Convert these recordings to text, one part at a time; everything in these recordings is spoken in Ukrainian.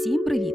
Всім привіт!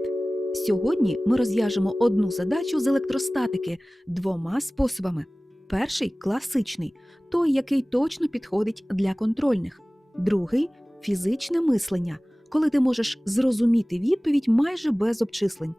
Сьогодні ми розв'яжемо одну задачу з електростатики двома способами. Перший класичний, той, який точно підходить для контрольних. Другий фізичне мислення, коли ти можеш зрозуміти відповідь майже без обчислень.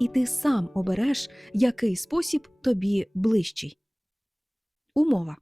І ти сам обереш, який спосіб тобі ближчий. Умова.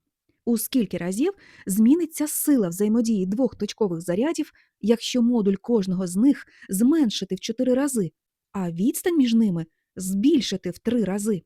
У скільки разів зміниться сила взаємодії двох точкових зарядів, якщо модуль кожного з них зменшити в 4 рази, а відстань між ними збільшити в 3 рази.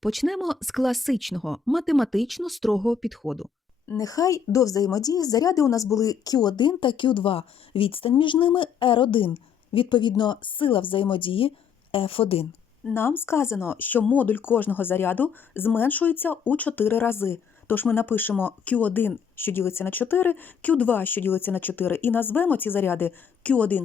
Почнемо з класичного математично строгого підходу. Нехай до взаємодії заряди у нас були Q1 та Q2, відстань між ними R1, відповідно, сила взаємодії F1. Нам сказано, що модуль кожного заряду зменшується у 4 рази. Тож ми напишемо Q1, що ділиться на 4, Q2, що ділиться на 4, і назвемо ці заряди Q1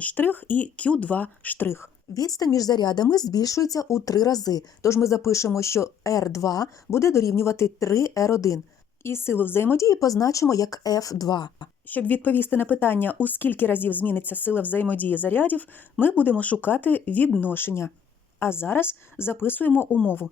штрих і Q2 штрих. Відстань між зарядами збільшується у 3 рази, тож ми запишемо, що R2 буде дорівнювати 3R1. І силу взаємодії позначимо як F2. Щоб відповісти на питання, у скільки разів зміниться сила взаємодії зарядів, ми будемо шукати відношення. А зараз записуємо умову.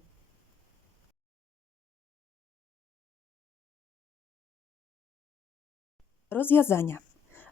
Розв'язання.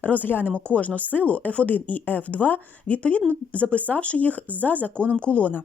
Розглянемо кожну силу F1 і F2, відповідно записавши їх за законом кулона.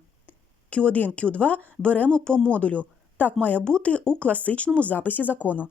Q1, Q2 беремо по модулю. Так має бути у класичному записі закону.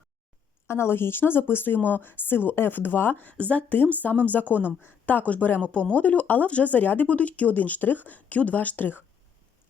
Аналогічно записуємо силу F2 за тим самим законом. Також беремо по модулю, але вже заряди будуть Q1 штрих, Q2.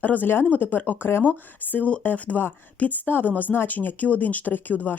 Розглянемо тепер окремо силу F2. Підставимо значення Q1 Q2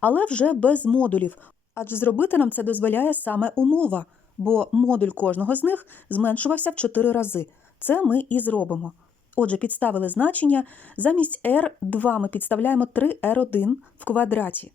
але вже без модулів. Адже зробити нам це дозволяє саме умова, бо модуль кожного з них зменшувався в 4 рази. Це ми і зробимо. Отже, підставили значення. Замість R2 ми підставляємо 3R1 в квадраті.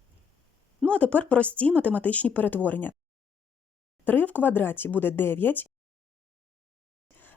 Ну, а тепер прості математичні перетворення. 3 в квадраті буде 9.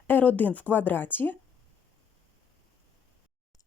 R1 в квадраті.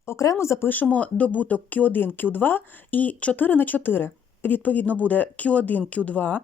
Окремо запишемо добуток Q1, Q2 і 4 на 4. Відповідно, буде Q1, Q2,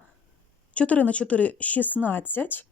4 на 4 – 16.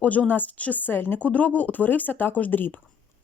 Отже, у нас в чисельнику дробу утворився також дріб.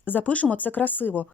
Запишемо це красиво.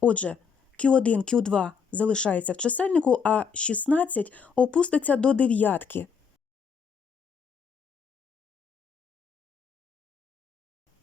Отже, Q1, Q2 залишається в чисельнику, а 16 опуститься до дев'ятки.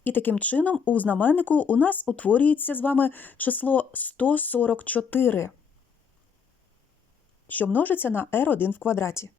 І таким чином у знаменнику у нас утворюється з вами число 144 що множиться на r1 в квадраті.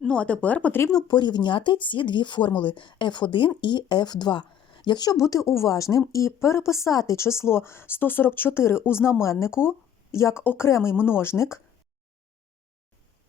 Ну а тепер потрібно порівняти ці дві формули f1 і f2. Якщо бути уважним і переписати число 144 у знаменнику як окремий множник,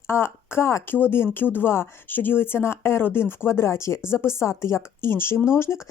а k q1 q2, що ділиться на r1 в квадраті, записати як інший множник,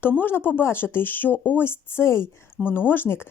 то можна побачити, що ось цей множник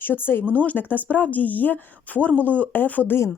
що цей множник насправді є формулою F1.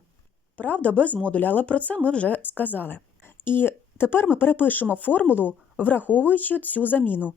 Правда, без модуля, але про це ми вже сказали. І тепер ми перепишемо формулу, враховуючи цю заміну.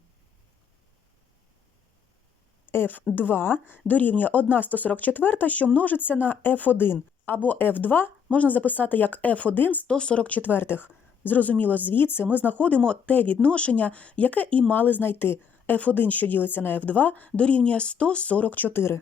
F2 дорівнює 1 144, що множиться на F1. Або F2 можна записати як F1 144. Зрозуміло, звідси ми знаходимо те відношення, яке і мали знайти. F1, що ділиться на F2, дорівнює 144.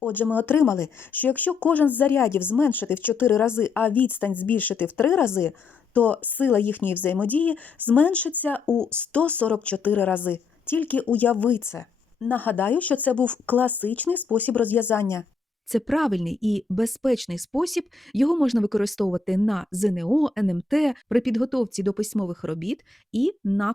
Отже, ми отримали, що якщо кожен з зарядів зменшити в 4 рази, а відстань збільшити в 3 рази, то сила їхньої взаємодії зменшиться у 144 рази. Тільки уяви це. Нагадаю, що це був класичний спосіб розв'язання. Це правильний і безпечний спосіб, його можна використовувати на ЗНО, НМТ, при підготовці до письмових робіт і на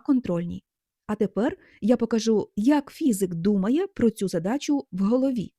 контрольній. А тепер я покажу, як фізик думає про цю задачу в голові.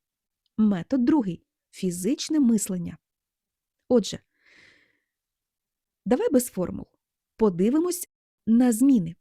Метод другий фізичне мислення. Отже, давай без формул. Подивимось на зміни.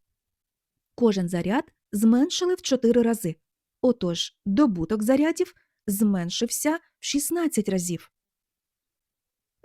Кожен заряд зменшили в 4 рази. Отож, добуток зарядів зменшився в 16 разів.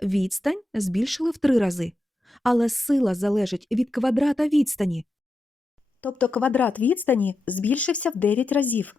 Відстань збільшили в 3 рази. Але сила залежить від квадрата відстані. Тобто квадрат відстані збільшився в 9 разів.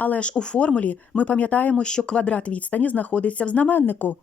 Але ж у формулі ми пам'ятаємо, що квадрат відстані знаходиться в знаменнику.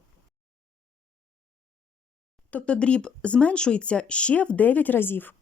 Тобто дріб зменшується ще в 9 разів.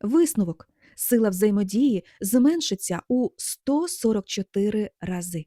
Висновок. Сила взаємодії зменшиться у 144 рази.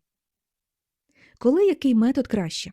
Коли який метод краще?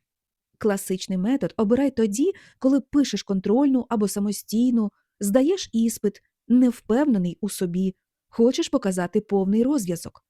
Класичний метод обирай тоді, коли пишеш контрольну або самостійну, здаєш іспит, не впевнений у собі, хочеш показати повний розв'язок.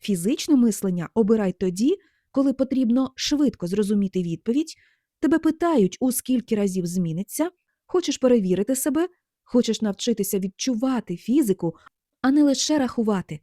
Фізичне мислення обирай тоді, коли потрібно швидко зрозуміти відповідь, тебе питають, у скільки разів зміниться, хочеш перевірити себе, хочеш навчитися відчувати фізику, а не лише рахувати.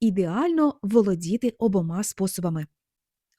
Ідеально володіти обома способами.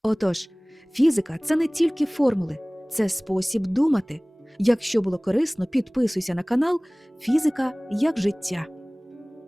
Отож, фізика це не тільки формули, це спосіб думати. Якщо було корисно, підписуйся на канал Фізика як життя.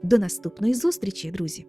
До наступної зустрічі, друзі!